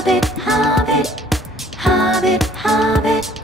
habit, habit, habit,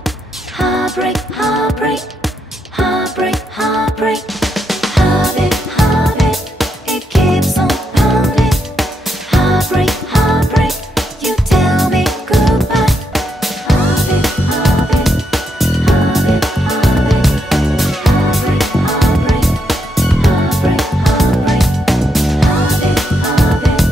heartbreak, heartbreak, heartbreak, heartbreak.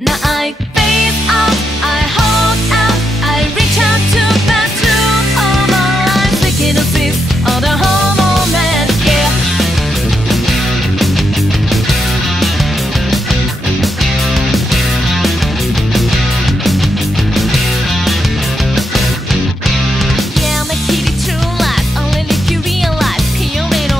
Night.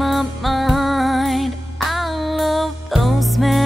My mind. I love those memories.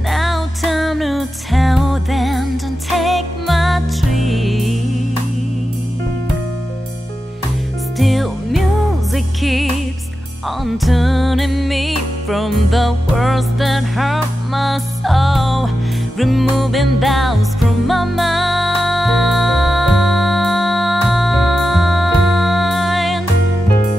Now time to tell them don't take my tree. Still, music keeps on turning me from the words that hurt my soul, removing doubts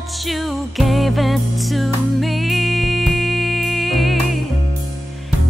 that you gave it to me.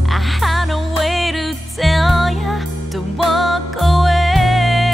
I had a way to tell you to walk away.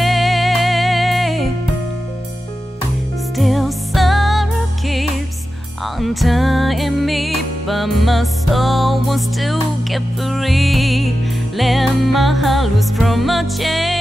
Still, sorrow keeps on tying me, but my soul wants to get free. Let my heart loose from my chain.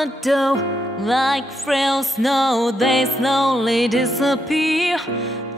The door, like frail snow, they slowly disappear.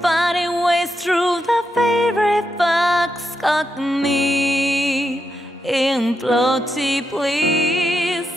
Finding ways through the favorite fox caught me in floaty please.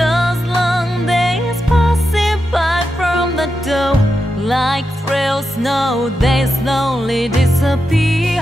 Those long days passing by from the door, like frail snow, they slowly disappear.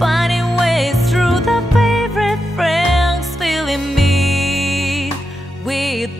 Finding ways through the favorite friends, with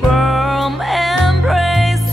warm embrace.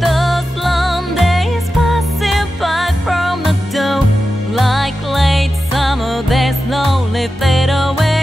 Those long days passing by from the like late summer, they slowly fade away.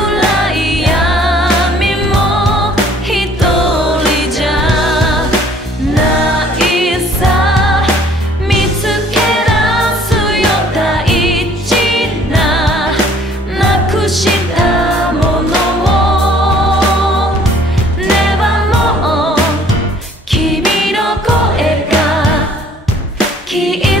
key in